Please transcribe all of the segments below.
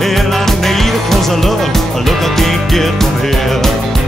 hell I need, a closer look—a look I can't get from here.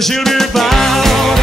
She'll be found.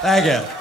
Thank you.